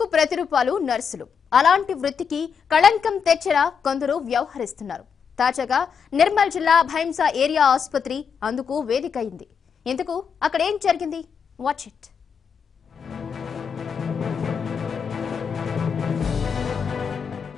సేవకు ప్రతిరూపాలు నర్సులు. అలాంటి వృత్తికి కళంకం తెచ్చేలా కొందరు వ్యవహరిస్తున్నారు. తాజాగా నిర్మల్ జిల్లా భైంసా ఏరియా ఆసుపత్రి అందుకు వేదిక అయింది ఇందుకు అక్కడ ఏం జరిగింది? వాచ్ ఇట్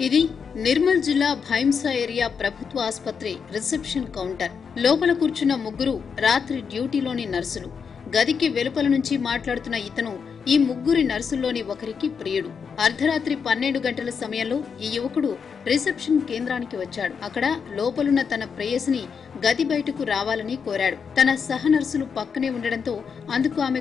ఇది నిర్మల్ జిల్లా భైంసా ఏరియా ప్రభుత్వ ఆసుపత్రి రిసెప్షన్ కౌంటర్. లోపల కూర్చున్న ముగ్గురు రాత్రి డ్యూటీలోని నర్సులు. గదికి వెలుపల నుంచి మాట్లాడుతున్న ఇతను ఈ ముగ్గురి నర్సుల్లోని ఒకరికి ప్రియుడు. అర్ధరాత్రి పన్నెండు గంటల సమయంలో ఈ యువకుడు రిసెప్షన్ కేంద్రానికి వచ్చాడు. అక్కడ లోపలున్న తన ప్రేయసిని గది బయటకు రావాలని కోరాడు. తన సహ నర్సులు పక్కనే ఉండడంతో అందుకు ఆమె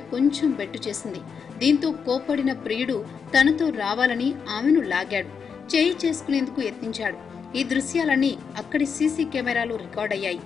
కొంచెం బెట్టు చేసింది. దీంతో కోప్పడిన ప్రియుడు తనతో రావాలని ఆమెను లాగాడు. చేయి చేసుకునేందుకు యత్నించాడు. ఈ దృశ్యాలన్నీ అక్కడి సీసీ కెమెరాలు రికార్డయ్యాయి.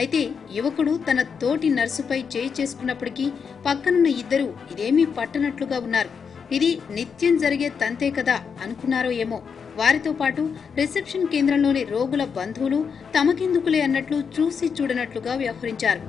అయితే యువకుడు తన తోటి నర్సుపై చేయి చేసుకున్నప్పటికీ పక్కనున్న ఇద్దరు ఇదేమీ పట్టనట్లుగా ఉన్నారు. ఇది నిత్యం జరిగే తంతే కదా అనుకున్నారో ఏమో. వారితో పాటు రిసెప్షన్ కేంద్రంలోని రోగుల బంధువులు తమకెందుకులే అన్నట్లు చూసి చూడనట్లుగా వ్యవహరించారు.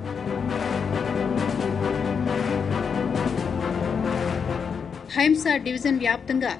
హైంసా డివిజన్ వ్యాప్తంగా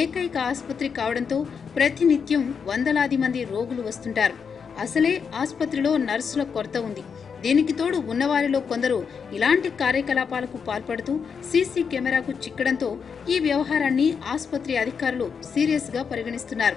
ఏకైక ఆసుపత్రి కావడంతో ప్రతినిత్యం వందలాది మంది రోగులు వస్తుంటారు. అసలే ఆసుపత్రిలో నర్సుల కొరత ఉంది. దీనికి తోడు ఉన్నవారిలో కొందరు ఇలాంటి కార్యకలాపాలకు పాల్పడుతూ సీసీ కెమెరాకు చిక్కడంతో ఈ వ్యవహారాన్ని ఆసుపత్రి అధికారులు సీరియస్గా పరిగణిస్తున్నారు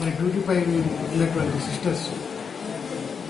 మరి డ్యూటీ ఉన్నటువంటి సిస్టర్స్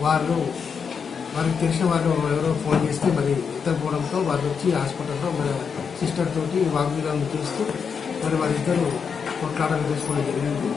వాళ్ళు వారికి తెలిసిన వాళ్ళు ఎవరో ఫోన్ చేస్తే మరి పోవడంతో వాళ్ళు వచ్చి హాస్పిటల్లో మన సిస్టర్ తోటి వాగ్విధానం చూస్తూ మరి వాళ్ళిద్దరూ కొట్లాటలు చేసుకోవడం జరిగింది.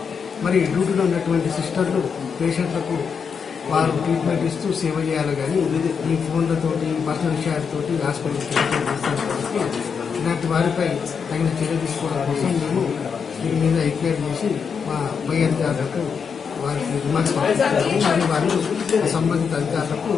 మరి డ్యూటీలో ఉన్నటువంటి సిస్టర్లు పేషెంట్లకు వారు ట్రీట్మెంట్ ఇస్తూ సేవ చేయాలి కానీ ఈ ఫోన్లతోటి పర్సనల్ విషయాలతోటి హాస్పిటల్కి కాబట్టి ఇలాంటి వారిపై తగిన చర్య తీసుకోవడం కోసం మేము దీని మీద ఎంక్వైరీ చేసి మా పై అధికారులకు వారికి రిమార్క్స్ పంపిస్తున్నాము మరియు వారు సంబంధిత అధికారులకు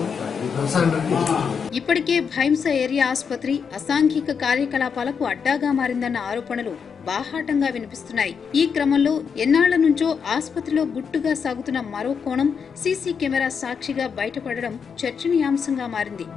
ఇప్పటికే భైంస ఏరియా ఆసుపత్రి అసాంఘిక కార్యకలాపాలకు అడ్డాగా మారిందన్న ఆరోపణలు బాహాటంగా వినిపిస్తున్నాయి. ఈ క్రమంలో ఎన్నాళ్ళ నుంచో ఆసుపత్రిలో గుట్టుగా సాగుతున్న మరో కోణం సీసీ కెమెరా సాక్షిగా బయటపడడం చర్చనీయాంశంగా మారింది.